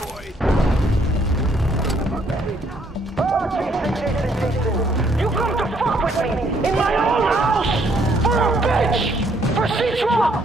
boy! Oh, Jason, Jason, Jason. You come to fuck with me in my own house for a bitch! For Citra!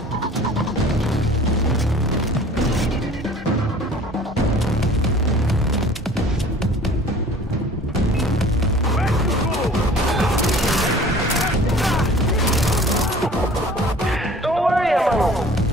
Don't worry.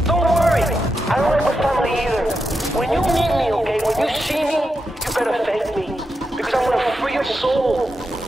Don't worry. I don't like my family either. When you meet me, okay, when you see me, you better me. Because I'm gonna free your soul.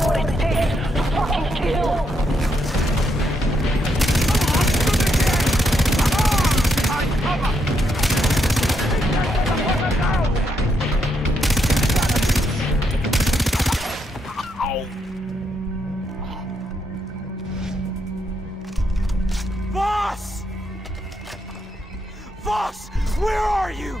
Vaas! Where are you?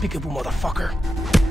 Peekaboo, motherfucker.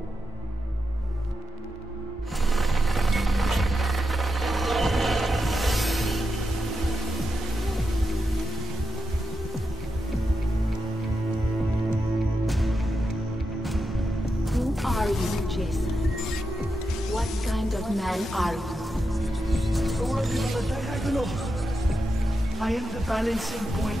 Balancing point.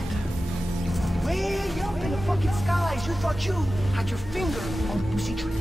Way up in the fucking skies, you thought you had your finger on the pussy tree.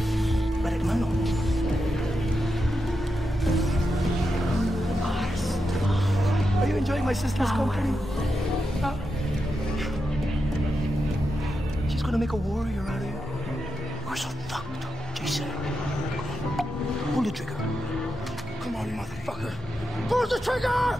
But hermano, Are you enjoying my sister's company? Huh? She's gonna make a warrior out of you. We're so fucked, Jason. Pull the trigger. Come on, motherfucker. Pull the trigger!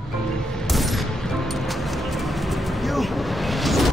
You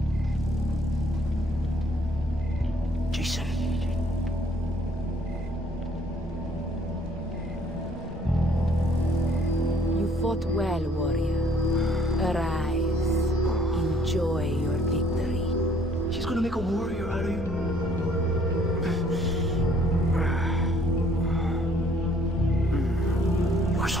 Are so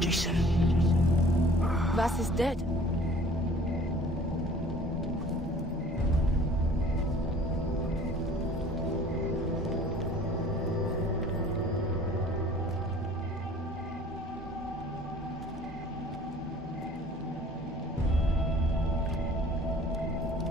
Jason. Vaas is dead.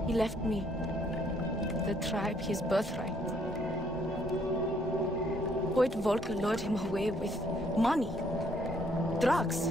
He left me. The tribe, his birthright. Hoyt Volk lured him away with money, drugs.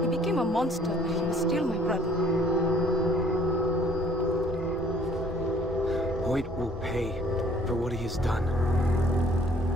He became a monster, but he was still my brother. Hoyt will pay for what he has done.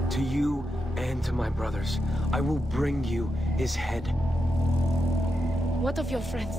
To you and to my brothers, I will bring you his head. What of your friends?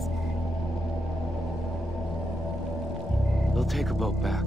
They'll take a boat back.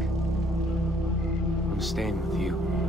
I'm staying with you.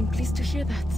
I'm pleased to hear that.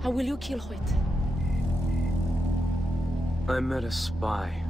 How will you kill Hoyt? I met a spy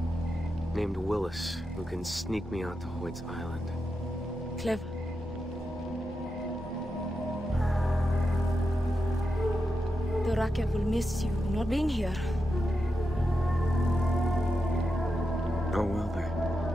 named Willis who can sneak me onto Hoyt's island. Clever. The Rakyat will miss you not being here. Oh, will they?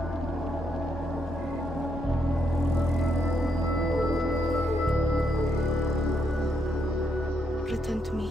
Return to me.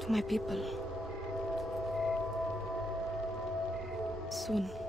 To my people. Soon.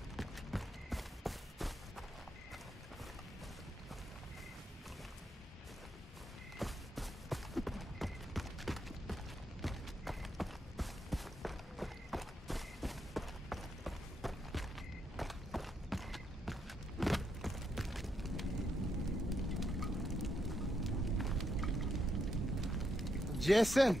Jason,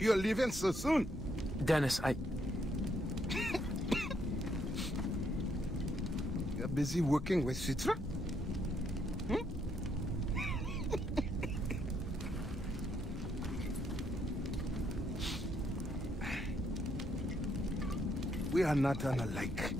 you're leaving so soon. Dennis, I... You're busy working with Citra? Hmm? we are not unlike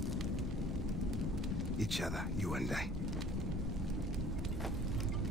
each other, you and I.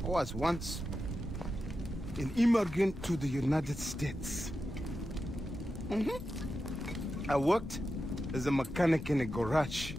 I was once an immigrant to the United States. hmm I worked as a mechanic in a garage.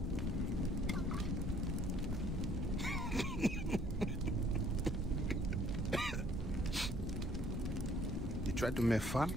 you tried to make fun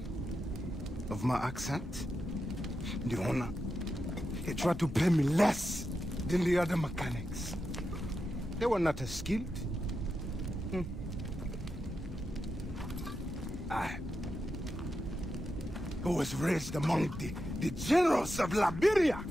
of my accent? The owner, he tried to pay me less than the other mechanics. They were not as skilled. I who was raised among the, the generals of Liberia.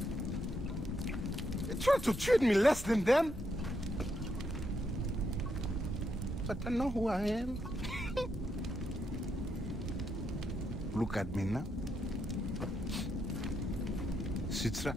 They tried to treat me less than them. But I know who I am. Look at me now. Citra.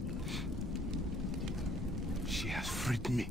She has freed me.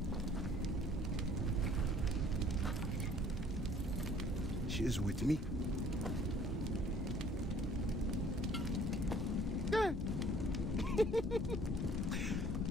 She is with me.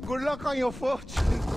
Good luck on your fortune.